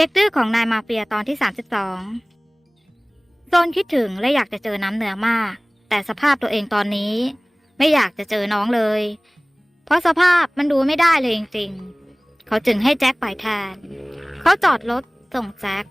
เด็กดื้อของนายมาเฟียตอนที่ 32โซนคิดถึงและอยากจะเจอน้ำเหนือมาก แต่สภาพตัวเองตอนนี้ ไม่อยากจะเจอน้องเลย เพราะสภาพมันดูไม่ได้เลยจริงๆ เขาจึงให้แจ็คไปแทน เขาจอดรถส่งแจ็ค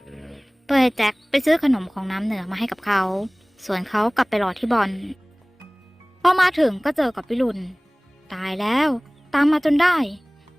เพื่อให้แจ็คไปซื้อขนมของน้ำเหนือมาให้กับเขา ส่วนเขากลับไปรอที่บอลพอมาถึงก็เจอกับพี่ลุนตายแล้ว ตามมาจนได้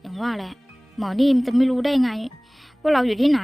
อย่างว่าแหละ หมอนี่มนจะไม่รู้ได้ไง ว่าเราอยู่ที่ไหน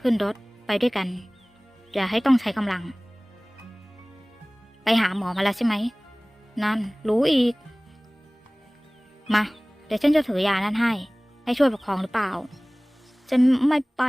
ขึ้นรถไปด้วยกัน อย่าให้ต้องใช้กำลัง ไปหาหมอมาแล้วใช่ไหม นั่น รู้อีก มา เดี๋ยวฉันจะถือยานั่นให้ ให้ช่วยประคองหรือเปล่า จะไม่ไป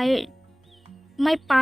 ไม่ไป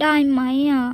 ได้ไหมอะ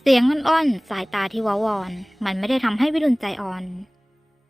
เสียงอ่อนๆสายตาที่วาวอน มันไม่ได้ทำให้วิรุณใจอ่อน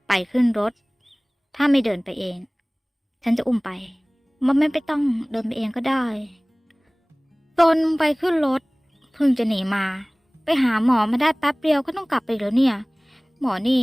ไปขึ้นรถ ถ้าไม่เดินไปเอง ฉันจะอุ้มไป มันไม่ไปต้องเดินไปเองก็ได้ตนไปขึ้นรถเพิ่งจะหนีมา ไปหาหมอมาได้แป๊บเดียวก็ต้องกลับไปแล้วเนี่ย หมอนี่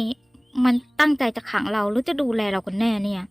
มันตั้งใจจะขังเราหรือจะดูแลเรากันแน่เนี่ย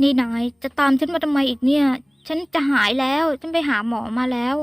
นี่นายจะตามฉันมาทำไมอีกเนี่ย ฉันจะหายแล้ว ฉันไปหาหมอมาแล้ว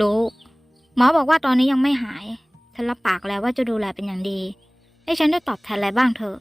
รู้หมอบอกว่าตอนนี้ยังไม่หาย ฉันรับปากแล้วว่าจะดูแลเป็นอย่างดี ให้ฉันได้ตอบแทนอะไรบ้างเถอะ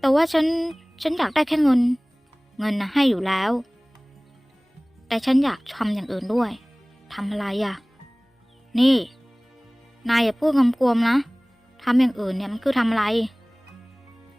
แต่ว่าฉัน ฉันอยากได้แค่เงิน เงินนะให้อยู่แล้ว แต่ฉันอยากทำอย่างอื่นด้วยทำอะไรอะ่ะนี่ นายอย่าพูดคำกวมนะทำอย่างอื่นเนี่ยมันคือทำอะไร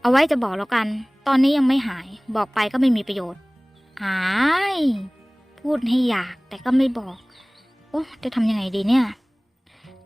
เอาไว้จะบอกแล้วกัน ตอนนี้ยังไม่หาย บอกไปก็ไม่มีประโยชน์หายพูดให้อยากแต่ก็ไม่บอก โอ้จะทำยังไงดีเนี่ย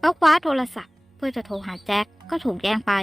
ก็คว้าโทรศัพท์ เพื่อจะโทรหาแจ็คก็ถูกแย่งไป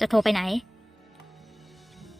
จะโทรไปไหน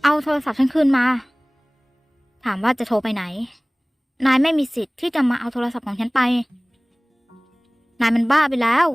เอาโทรศัพท์ฉันคืนมา ถามว่าจะโทรไปไหน นายไม่มีสิทธิ์ที่จะมาเอาโทรศัพท์ของฉันไป นายมันบ้าไปแล้ว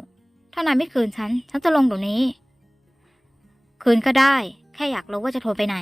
ถ้านายไม่คืนฉัน ฉันจะลงเดี๋ยวนี้ คืนก็ได้ แค่อยากรู้ว่าจะโทรไปไหน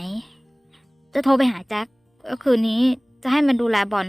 จะโทรไปหาแจ็คแล้วคืนนี้จะให้มันดูแลบอล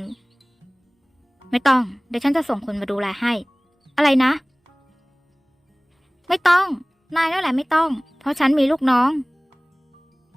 ไม่ต้อง เดี๋ยวฉันจะส่งคนมาดูแลให้ อะไรนะ ไม่ต้อง นายนั่นแหละไม่ต้อง เพราะฉันมีลูกน้อง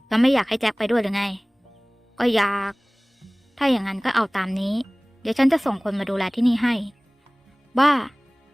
แล้วไม่อยากให้แจ็คไปด้วยหรือไง ก็อยาก ถ้าอย่างนั้นก็เอาตามนี้ เดี๋ยวฉันจะส่งคนมาดูแลที่นี่ให้บ้า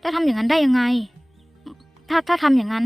จะทำอย่างนั้นได้ยังไง ถ้าถ้าทำอย่างนั้น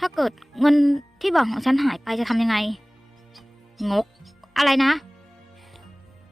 ถ้าเกิดเงินที่บอกของฉันหายไปจะทำยังไง งก อะไรนะ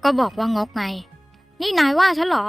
ก็บอกว่างกไง นี่นายว่าฉันหรอ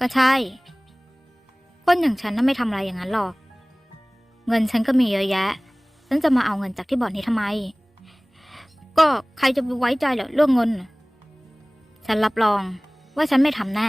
ก็ใช่ คนอย่างฉันน่ะไม่ทำอะไรอย่างนั้นหรอก เงินฉันก็มีเยอะแยะ ฉันจะมาเอาเงินจากที่บ่อนนี้ทำไม ก็ใครจะไปไว้ใจเหรอเรื่องเงิน ฉันรับรองว่าฉันไม่ทำแน่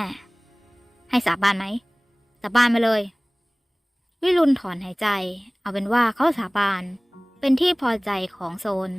ให้สาบานไหม สาบานมาเลย วิรุณถอนหายใจ เอาเป็นว่าเขาสาบาน เป็นที่พอใจของโซน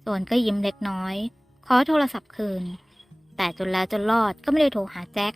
โซนก็ยิ้มเล็กน้อย ขอโทรศัพท์คืน แต่จนแล้วจนรอดก็ไม่ได้โทรหาแจ็ค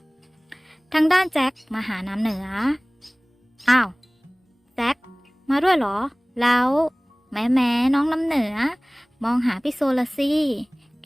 ทางด้านแจ็คมาหาน้ำเหนือ อ้าว แจ็ค มาด้วยเหรอ แล้ว แม่แม่น้องน้ำเหนือ มองหาพี่โซละสิ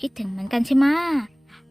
คิดถึงเหมือนกันใช่ไหม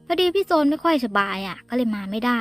พอดีพี่โซนไม่ค่อยสบายอะ่ะ ก็เลยมาไม่ได้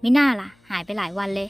ไมิน่าล่ะ หายไปหลายวันเลย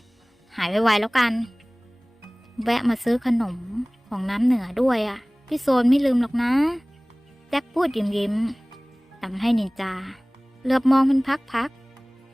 หายไวๆแล้วกัน แวะมาซื้อขนมของน้ำเหนือด้วยอะ่ะ พี่โซนไม่ลืมหรอกนะ แจ็คพูดยิ้มยิ้มทำให้นินจาเหลือบมองมันพัก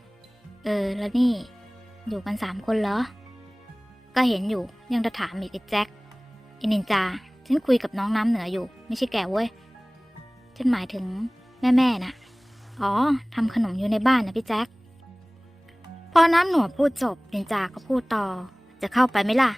ๆเออแล้วนี่ อยู่กันสามคนเหรอ ก็เห็นอยู่ยังจะถามอีกไอ้แจ็คไอ้นินจา ฉันคุยกับน้องน้ำเหนืออยู่ ไม่ใช่แกเว้ย ฉันหมายถึงแม่แม่น่ะ อ๋อทำขนมอยู่ในบ้านนะพี่แจ็ค พอน้ำหนวดพูดจบนินจาก็พูดต่อ จะเข้าไปไหมล่ะ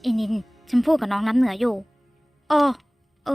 ไอ้นิน ฉันพูดกับน้องน้ำเหนืออยู่อ๋อเอ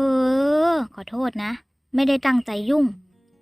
อ ขอโทษนะ ไม่ได้ตั้งใจยุ่ง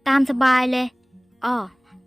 ตามสบายเลยอ้อ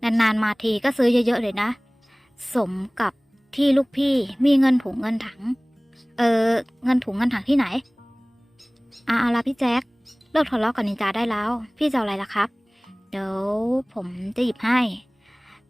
นานๆมาทีก็ซื้อเยอะๆเลยนะ สมกับที่ลูกพี่มีเงินถุงเงินถัง เออ เงินถุงเงินถังที่ไหน อะเอาละพี่แจ็คเลิกทะเลาะกับนินจาได้แล้ว พี่จะเอาอะไรล่ะครับ เดี๋ยวผมจะหยิบให้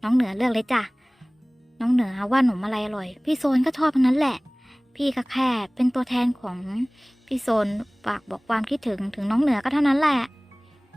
น้องเหนือเลือกเลยจ้ะ น้องเหนือว่าหนมอะไรอร่อย พี่โซนก็ชอบทั้งนั้นแหละ พี่ก็แค่เป็นตัวแทนของพี่โซนฝากบอกความคิดถึงถึงน้องเหนือก็เท่านั้นแหละ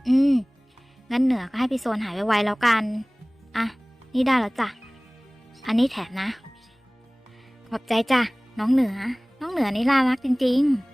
อืม งั้นเหนือก็ให้พี่โซนหายไวๆแล้วกัน อะ นี่ได้แล้วจ้ะ อันนี้แถมนะ ขอบใจจ้ะ น้องเหนือ น้องเหนือนี่น่ารักจริง ๆ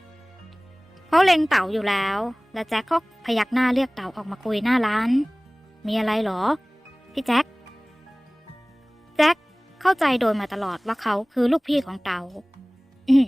เขาเล็งเต่าอยู่แล้ว แล้วแจ็คก็พยักหน้าเรียกเต่าออกมาคุยหน้าร้าน มีอะไรเหรอ พี่แจ็ค แจ็คเข้าใจโดยมาตลอดว่าเขาคือลูกพี่ของเตาอืม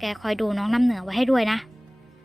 แกคอยดูน้องน้ำเหนือไว้ให้ด้วยนะ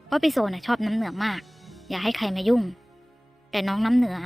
เพราะพี่โซน่ะชอบน้ำเหนือมาก อย่าให้ใครมายุ่ง แต่น้องน้ำเหนือ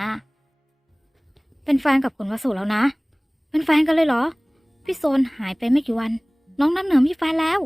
เป็นแฟนกับคุณวสุแล้วนะ เป็นแฟนกันเลยเหรอ พี่โซนหายไปไม่กี่วัน น้องน้ำเหนือมีแฟนแล้ว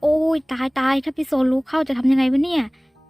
โอ้ยตายตายถ้าพี่โซนรู้เข้าจะทำยังไงวะเนี่ย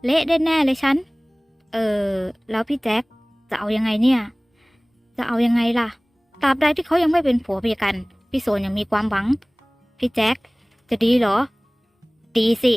เละได้แน่เลยฉัน เออแล้วพี่แจ็คจะเอายังไงเนี่ย จะเอายังไงล่ะตราบใดที่เขายังไม่เป็นผัวเมียกัน พี่โซนยังมีความหวัง พี่แจ็คจะดีเหรอ ดีสิ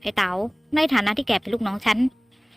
ไอเต๋าในฐานะที่แกเป็นลูกน้องฉัน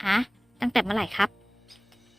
ฮะตั้งแต่เมื่อไหร่ครับ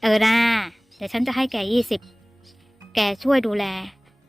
เออนะเดี๋ยวฉันจะให้แกยี่สิบแกช่วยดูแล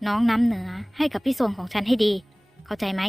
น้องน้ำเหนือให้กับพี่โซนของฉันให้ดี เข้าใจไหม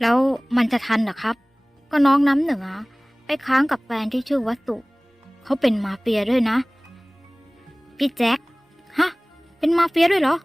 แล้วมันจะทันเหรอครับ ก็น้องน้ำเหนือไปค้างกับแฟนที่ชื่อวัตตุเขาเป็นมาเฟียด้วยนะ พี่แจ็คฮะ เป็นมาเฟียด้วยเหรอ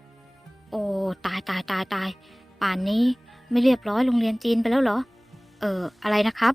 โอ้ตายตายตายตายป่านนี้ไม่เรียบร้อยโรงเรียนจีนไปแล้วเหรอ เอออะไรนะครับ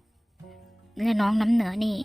เนี่ยน้องน้ำเหนือนี่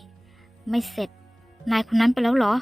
ไม่เสร็จ นายคนนั้นไปแล้วเหรอ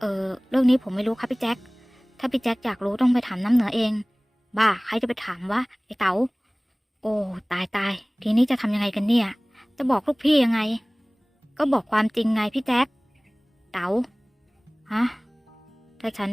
เออเรื่องนี้ผมไม่รู้ครับพี่แจ็คถ้าพี่แจ็คอยากรู้ต้องไปถามน้ำเหนือเอง บ้าใครจะไปถามวะไอ้เต๋า โอ้ตายตายทีนี้จะทำยังไงกันเนี่ย จะบอกลูกพี่ยังไง ก็บอกความจริงไงพี่แจ็คเต๋าฮะถ้าฉัน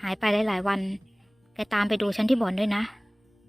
หายไปหลายๆวัน แกตามไปดูฉันที่บ่อนด้วยนะ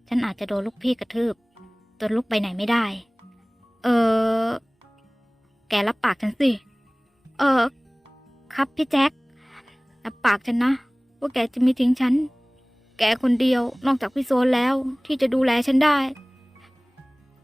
ฉันอาจจะโดนลูกพี่กระทืบจนลุกไปไหนไม่ได้ เออ แกรับปากฉันสิ เออ ครับพี่แจ็ครับปากฉันนะ ว่าแกจะไม่ทิ้งฉัน แกคนเดียวนอกจากพี่โซนแล้วที่จะดูแลฉันได้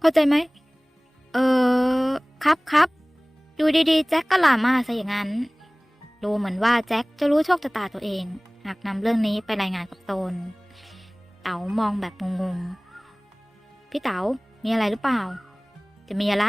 เข้าใจไหม เออครับครับดูดีๆ แจ็คก็ลามาซะอย่างนั้น ดูเหมือนว่าแจ็คจะรู้โชคชะตาตัวเอง หากนำเรื่องนี้ไปรายงานกับโซนเต๋ามองแบบงงๆ พี่เต๋า มีอะไรหรือเปล่า จะมีอะไร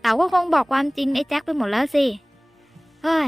เต๋าก็คงบอกความจริงไอ้แจ็คไปหมดแล้วสิ เฮ้ย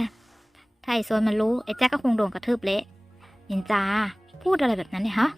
ถ้าไอ้โซนมันรู้ไอ้แจ็คก็คงโดนกระทืบเละยินจา พูดอะไรแบบนั้นเนี่ยฮะ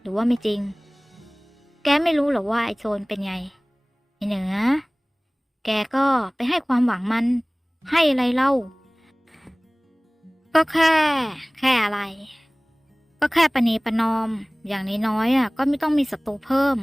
หรือว่าไม่จริง แกไม่รู้หรอว่าไอ้โซนเป็นไงไอเหนือ แกก็ไปให้ความหวังมัน ให้อะไรเล่า ก็แค่ แค่อะไร ก็แค่ปณีประนอม อย่างน้อยๆอะ ก็ไม่ต้องมีศัตรูเพิ่ม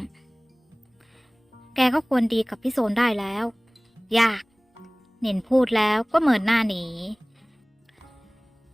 แกก็ควรดีกับพี่โซนได้แล้ว ยาก เน่นพูดแล้วก็เหมือนหน้าหนี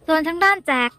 ส่วนทางด้านแจ็ค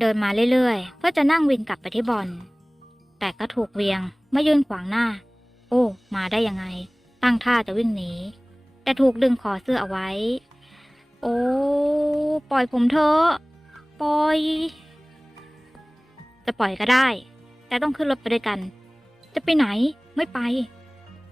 เดินมาเรื่อยๆ เพื่อจะนั่งวินกลับไปที่บอลแต่ก็ถูกเวียง มายืนขวางหน้า โอ้ มาได้ยังไง ตั้งท่าจะวิ่งหนี แต่ถูกดึงคอเสื้อเอาไว้ โอ้ ปล่อยผมเถอะ ปล่อย จะปล่อยก็ได้ แต่ต้องขึ้นรถไปด้วยกัน จะไปไหน ไม่ไป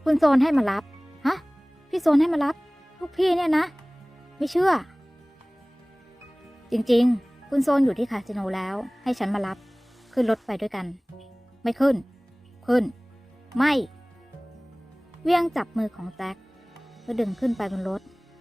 คุณโซนให้มารับ ฮะ พี่โซนให้มารับ ลูกพี่เนี่ยนะ ไม่เชื่อ จริงๆ คุณโซนอยู่ที่คาสิโนแล้ว ให้ฉันมารับ ขึ้นรถไปด้วยกัน ไม่ขึ้น ขึ้น ไม่เวียงจับมือของแจ็คเพื่อดึงขึ้นไปบนรถ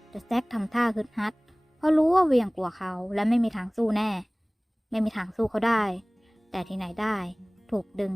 แต่แจ็คทำท่าฮึดฮัด เพราะรู้ว่าเวียงกลัวเขาและไม่มีทางสู้แน่ ไม่มีทางสู้เขาได้ แต่ที่ไหนได้ ถูกดึง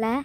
และ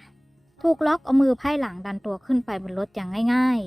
ถูกล็อกเอามือไพ่หลังดันตัวขึ้นไปบนรถอย่างง่าย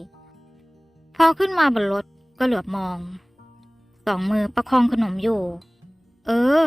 ๆ พอขึ้นมาบนรถก็เหลือบมอง สองมือประคองขนมอยู่ เออ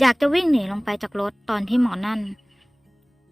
อยากจะวิ่งหนีลงไปจากรถตอนที่หมอนั่น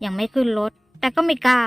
ยังไม่ขึ้นรถ แต่ก็ไม่กล้า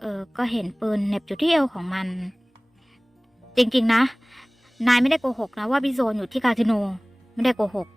เออ ก็เห็นปืนเหน็บอยู่ที่เอวของมัน จริงๆนะ นายไม่ได้โกหกนะว่าพี่โซนอยู่ที่คาสิโน ไม่ได้โกหก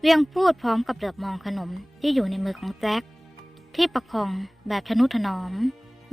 เวียงพูดพร้อมกับเหลือบมองขนมที่อยู่ในมือของแจ็คที่ประคองแบบทนุถนอม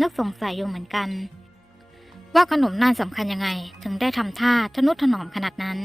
นึกสงสัยอยู่เหมือนกัน ว่าขนมนั่นสำคัญยังไง ถึงได้ทำท่าทนุถนอมขนาดนั้น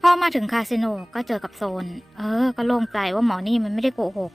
พอมาถึงคาสิโนก็เจอกับโซน เออ ก็โล่งใจว่าหมอนี่มันไม่ได้โกหก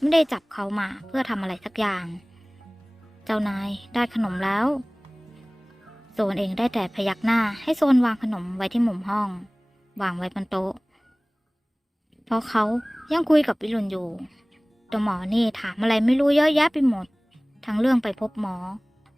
ไม่ได้จับเขามาเพื่อทำอะไรสักอย่าง เจ้านายได้ขนมแล้ว โซนเองได้แต่พยักหน้า ให้โซนวางขนมไว้ที่มุมห้อง วางไว้บนโต๊ะ เพราะเขายังคุยกับวิรุณอยู่ ตัวหมอนี่ถามอะไรไม่รู้เยอะแยะไปหมด ทั้งเรื่องไปพบหมอ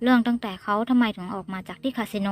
เรื่องตั้งแต่เขาทำไมถึงออกมาจากที่คาสิโน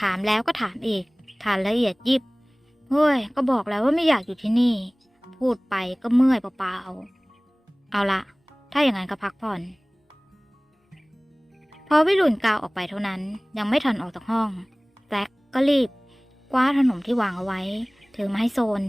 ถามแล้วก็ถามอีก ถามละเอียดยิบ เฮ้ย ก็บอกแล้วว่าไม่อยากอยู่ที่นี่ พูดไปก็เมื่อยเปล่าๆ เอาละ ถ้าอย่างนั้นก็พักผ่อน พอวิรุณกาวออกไปเท่านั้น ยังไม่ทันออกจากห้องแจ็คก็รีบคว้าขนมที่วางเอาไว้ ถือมาให้โซน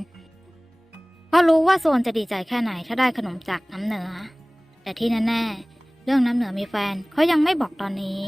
เพราะรู้ว่าโซนจะดีใจแค่ไหนถ้าได้ขนมจากน้ำเหนือ แต่ที่แน่ๆ เรื่องน้ำเหนือมีแฟนเขายังไม่บอกตอนนี้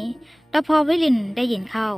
แต่พอวิลินได้ยินเข้า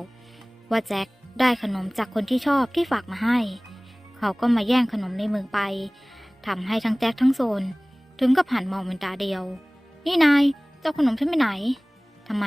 ว่าแจ็ค ได้ขนมจากคนที่ชอบที่ฝากมาให้ เขาก็มาแย่งขนมในมือไปทำให้ทั้งแจ็คทั้งโซน ถึงกับหันมองเป็นตาเดียว นี่นายเจ้าขนมฉันไปไหนทำไม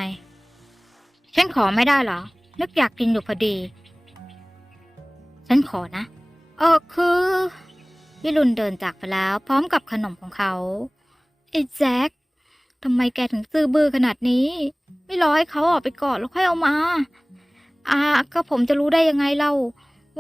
ฉันขอไม่ได้เหรอ นึกอยากกินอยู่พอดี ฉันขอนะ เออคือวิรุณเดินจากไปแล้ว พร้อมกับขนมของเขาไอ้แจ็คทำไมแกถึงซื่อบื้อขนาดนี้ ไม่รอให้เขาออกไปก่อนแล้วค่อยเอามา อาก็ผมจะรู้ได้ยังไงเล่า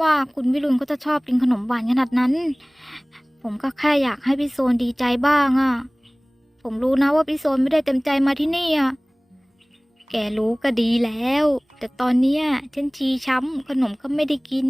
ว่าคุณวิรุณเขาจะชอบกินขนมหวานขนาดนั้น ผมก็แค่อยากให้พี่โซนดีใจบ้างอะผมรู้นะว่าพี่โซนไม่ได้เต็มใจมาที่นี่อะแกรู้ก็ดีแล้ว แต่ตอนเนี้ยฉันชีช้ำขนมก็ไม่ได้กิน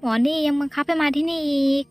หมอนี่ยังบังคับให้มาที่นี่อีก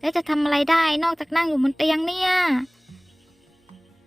แล้วจะทำอะไรได้นอกจากนั่งอยู่บนเตียงเนี่ย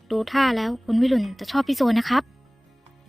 ดูท่าแล้วคุณวิรุณจะชอบพี่โซนนะครับ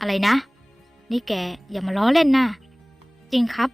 อะไรนะ นี่แกอย่ามาล้อเล่นนะ จริงครับ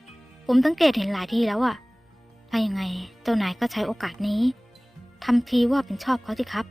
ผมสังเกตเห็นหลายทีแล้วอะถ้ายังไงเจ้านายก็ใช้โอกาสนี้ทำทีว่าเป็นชอบเขาสิครับ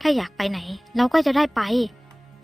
ถ้าอยากไปไหน เราก็จะได้ไป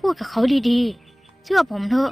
พูดกับเขาดีๆ เชื่อผมเถอะ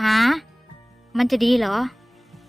อ๋ามันจะดีเหรอ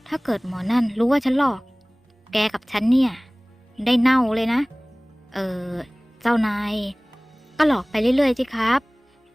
ถ้าเกิดหมอนั่นรู้ว่าฉันหลอก แกกับฉันเนี่ย ได้เน่าเลยนะ เออ เจ้านาย ก็หลอกไปเรื่อยๆสิครับ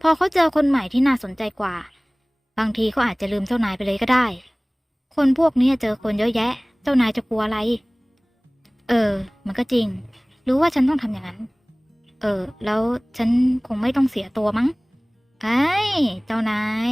พอเขาเจอคนใหม่ที่น่าสนใจกว่า บางทีเขาอาจจะลืมเจ้านายไปเลยก็ได้ คนพวกนี้เจอคนเยอะแยะ เจ้านายจะกลัวอะไร เออ มันก็จริง รู้ว่าฉันต้องทำอย่างนั้น เออ แล้วฉันคงไม่ต้องเสียตัวมั้งไอ้ยเจ้านาย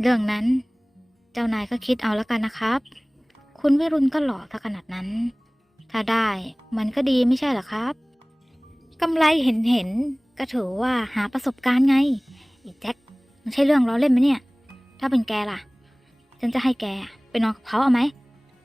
เรื่องนั้น เจ้านายก็คิดเอาแล้วกันนะครับ คุณวิรุณก็หล่อถ้าขนาดนั้น ถ้าได้มันก็ดีไม่ใช่หรอครับกำไรเห็นเห็นก็ถือว่าหาประสบการณ์ไง อีแจ็ค มันใช่เรื่องล้อเล่นไหมเนี่ย ถ้าเป็นแกล่ะ ฉันจะให้แกไปนอนกับเขาเอาไหม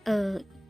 เออ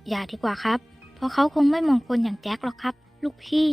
อย่าดีกว่าครับ เพราะเขาคงไม่มองคนอย่างแจ็คหรอกครับ ลูกพี่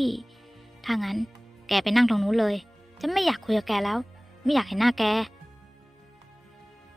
ถ้างั้น แกไปนั่งตรงนู้นเลย ฉันไม่อยากคุยกับแกแล้ว ไม่อยากเห็นหน้าแก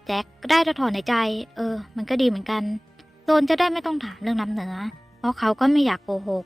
แจ็คก็ได้แต่ถอนในใจ เออ มันก็ดีเหมือนกันโซนจะได้ไม่ต้องถามเรื่องน้ำเหนือ เพราะเขาก็ไม่อยากโกหก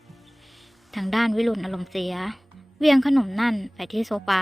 ทางด้านวิรุณอารมณ์เสีย เวียงขนมนั่นไปที่โซฟา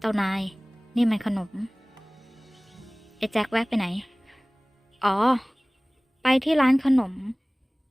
เจ้านาย นี่มันขนม ไอ้แจ็คแวกไปไหน อ๋อ ไปที่ร้านขนม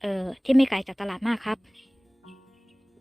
เอ่อ ที่ไม่ไกลจากตลาดมากครับ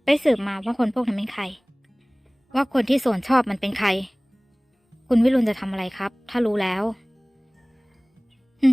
ไปสืบมาว่าคนพวกนั้นเป็นใคร ว่าคนที่โซนชอบมันเป็นใคร คุณวิรุณจะทำอะไรครับ ถ้ารู้แล้วหึ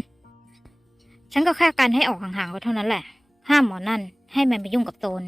ฉันก็แค่การให้ออกห่างๆเขาเท่านั้นแหละ ห้ามหมอนั่น ให้มันไปยุ่งกับโซน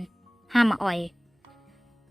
ห้ามมาอ่อย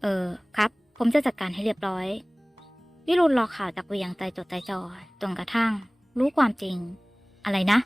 เออ ครับ ผมจะจัดการให้เรียบร้อย วิรุณรอข่าวจากเวียงใจจดใจจ่อจนกระทั่ง รู้ความจริง อะไรนะ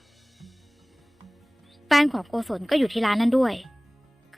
แฟนของโกศลก็อยู่ที่ร้านนั้นด้วย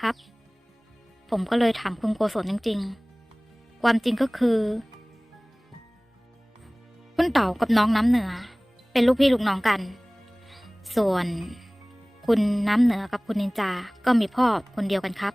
ครับ ผมก็เลยถามคุณโกศลจริงๆ ความจริงก็คือ คุณเต๋ากับน้องน้ำเหนือ เป็นลูกพี่ลูกน้องกัน ส่วนคุณน้ำเหนือกับคุณนินจา ก็มีพ่อคนเดียวกันครับ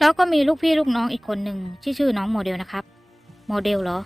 แล้วก็มีลูกพี่ลูกน้องอีกคนหนึ่งที่ชื่อน้องโมเดลนะครับ โมเดลเหรอ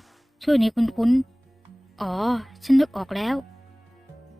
ชื่อนี้คุ้นๆ อ๋อ ฉันนึกออกแล้ว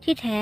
ที่แท้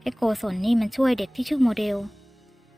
ไอโกศลนี่มันช่วยเด็กที่ชื่อโมเดล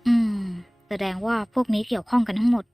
อืม แสดงว่าพวกนี้เกี่ยวข้องกันทั้งหมด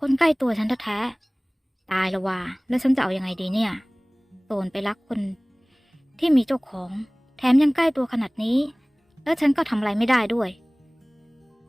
คนใกล้ตัวฉันแท้ๆตายละว่า แล้วฉันจะเอาอยัางไงดีเนี่ยโซนไปรักคนที่มีเจ้าของ แถมยังใกล้ตัวขนาดนี้ แล้วฉันก็ทำอะไรไม่ได้ด้วย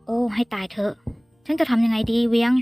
โอ้ ให้ตายเถอะ ฉันจะทำยังไงดีเวียง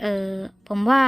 เออผมว่า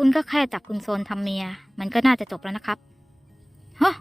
คุณก็แค่จับคุณโซนทำเมีย มันก็น่าจะจบแล้วนะครับฮะ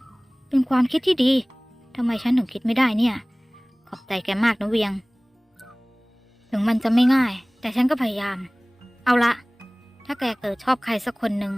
เป็นความคิดที่ดีทำไมฉันถึงคิดไม่ได้เนี่ย ขอบใจแกมากนะเวียง ถึงมันจะไม่ง่าย แต่ฉันก็พยายาม เอาละ ถ้าแกเกิดชอบใครสักคนหนึ่ง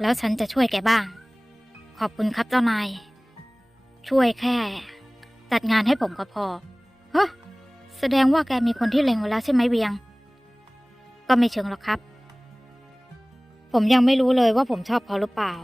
แล้วฉันจะช่วยแกบ้าง ขอบคุณครับเจ้านาย ช่วยแค่ จัดงานให้ผมก็พอ เฮ้แสดงว่าแกมีคนที่เล็งไว้แล้วใช่ไหมเวียง ก็ไม่เชิงหรอกครับ ผมยังไม่รู้เลยว่าผมชอบเขาหรือเปล่า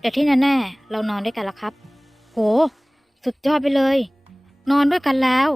แต่ที่แน่ๆเรานอนด้วยกันแล้วครับ โห สุดยอดไปเลย นอนด้วยกันแล้ว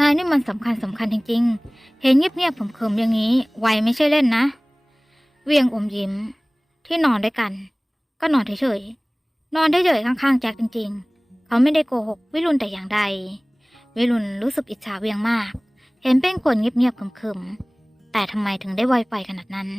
นายนี่มันสำคัญสำคัญจริงๆ เห็นเงียบๆผมเขิมอย่างนี้ไวไม่ใช่เล่นนะ เวียงอมยิ้ม ที่นอนด้วยกัน ก็นอนเฉยๆ นอนเฉยๆข้างๆแจ็คจริง ๆ เขาไม่ได้โกหกวิรุณแต่อย่างใด วิรุณรู้สึกอิจฉาเวียงมาก เห็นเป็นคนเงียบๆเขึมๆแต่ทำไมถึงได้ไวไฟขนาดนั้น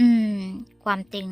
อืม ความจริง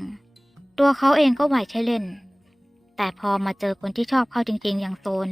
ตัวเขาเองก็ไหวใช้เล่น แต่พอมาเจอคนที่ชอบเขาจริง ๆ อย่างโซน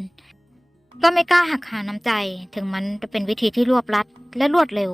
ก็ไม่กล้าหักหาน้ำใจ ถึงมันจะเป็นวิธีที่รวบรัดและรวดเร็ว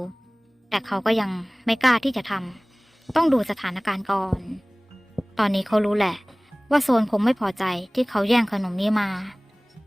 แต่เขาก็ยังไม่กล้าที่จะทำต้องดูสถานการณ์ก่อน ตอนนี้เขารู้แหละ ว่าโซนคงไม่พอใจที่เขาแย่งขนมนี้มา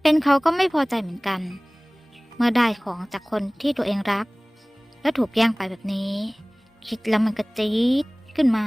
เป็นเขาก็ไม่พอใจเหมือนกัน เมื่อได้ของจากคนที่ตัวเองรัก และถูกแย่งไปแบบนี้ คิดแล้วมันก็จี๊ด ขึ้นมา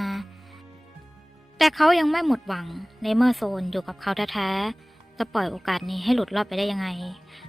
แต่เขายังไม่หมดหวังในเมื่อโซนอยู่กับเขาแท้ๆจะปล่อยโอกาสนี้ให้หลุดรอดไปได้ยังไง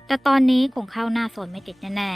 แต่ตอนนี้คงเข้าหน้าโซนไม่ติดแน่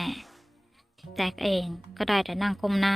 ๆแจ็คเองก็ได้แต่นั่งก้มหน้า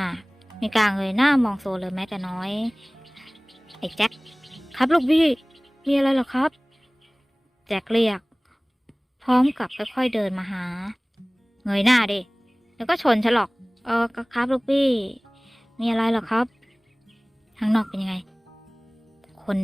ไม่กล้าเงยหน้ามองโซนเลยแม้แต่น้อย ไอ้แจ็คครับลูกพี่ มีอะไรหรอครับ แจ็คเรียก พร้อมกับค่อยๆเดินมาหา เงยหน้าดิแล้วก็ชนฉลอก เออครับลูกพี่ มีอะไรหรอครับ ข้างนอกเป็นยังไง คน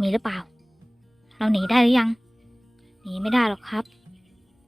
มีหรือเปล่า เราหนีได้หรือยัง หนีไม่ได้หรอกครับ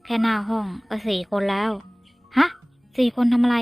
แค่หน้าห้องก็สี่คนแล้วฮะสี่คนทำอะไร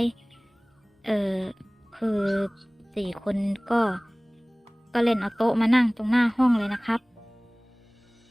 เออคือสี่คนก็ ก็เล่นเอาโต๊ะมานั่งตรงหน้าห้องเลยนะครับ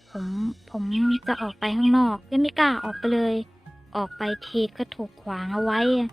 ผมผมจะออกไปข้างนอกยังไม่กล้าออกไปเลย ออกไปทีก็ถูกขวางเอาไว้อะ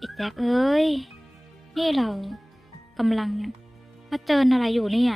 อีกแจ็คเอ้ย นี่เรา กำลังมาเจออะไรอยู่เนี่ย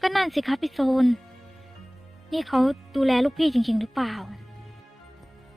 ก็นั่นสิครับพี่โซน นี่เขาดูแลลูกพี่จริง ๆ หรือเปล่า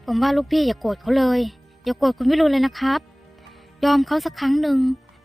ผมว่าลูกพี่อย่าโกรธเขาเลย อย่าโกรธคุณวิรุณเลยนะครับ ยอมเขาสักครั้งหนึ่ง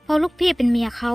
พอลูกพี่เป็นเมียเขา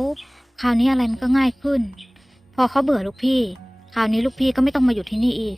คราวนี้อะไรมันก็ง่ายขึ้น พอเขาเบื่อลูกพี่ คราวนี้ลูกพี่ก็ไม่ต้องมาอยู่ที่นี่อีก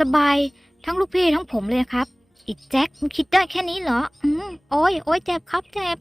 สบายทั้งลูกพี่ทั้งผมเลยครับอีกแจ็คมันคิดได้แค่นี้เหรออืมโอ้ยโอ้ยเจ็บครับเจ็บ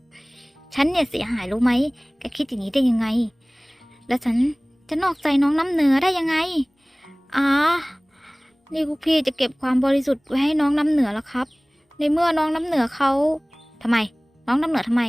ฉันเนี่ยเสียหายรู้ไหมแกคิดอย่างนี้ได้ยังไง แล้วฉันจะนอกใจน้องน้ำเหนือได้ยังไงอ่านี่ลูกพี่จะเก็บความบริสุทธิ์ไว้ให้น้องน้ำเหนือแล้วครับ ในเมื่อน้องน้ำเหนือเขาทำไม น้องน้ำเหนือทำไม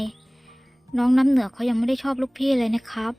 น้องน้ำเหนือเขายังไม่ได้ชอบลูกพี่เลยนะครับ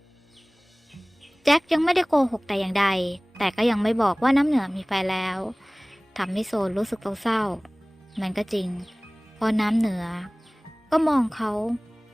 แจ็คยังไม่ได้โกหกแต่อย่างใด แต่ก็ยังไม่บอกว่าน้ำเหนือมีแฟนแล้วทำให้โซนรู้สึกเศร้าๆมันก็จริงพราะน้ำเหนือ ก็มองเขา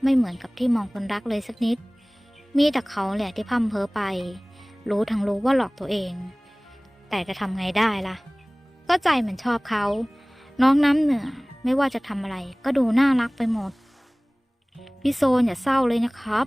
ไม่เหมือนกับที่มองคนรักเลยสักนิด มีแต่เขาแหละที่พัมเพ้อไป รู้ทั้งรู้ว่าหลอกตัวเอง แต่จะทำไงได้ล่ะ ก็ใจเหมือนชอบเขา น้องน้ำเหนือไม่ว่าจะทำอะไรก็ดูน่ารักไปหมด พี่โซนอย่าเศร้าเลยนะครับ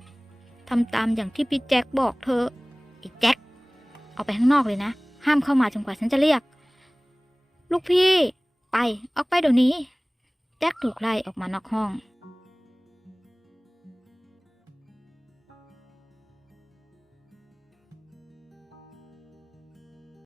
ทำตามอย่างที่พี่แจ็คบอกเธอะอีแจ็คเอาไปข้างนอกเลยนะ ห้ามเข้ามาจนกว่าฉันจะเรียก ลูกพี่ ไป ออกไปเดี๋ยวนี้ แจ็คถูกไล่ออกมานอกห้อง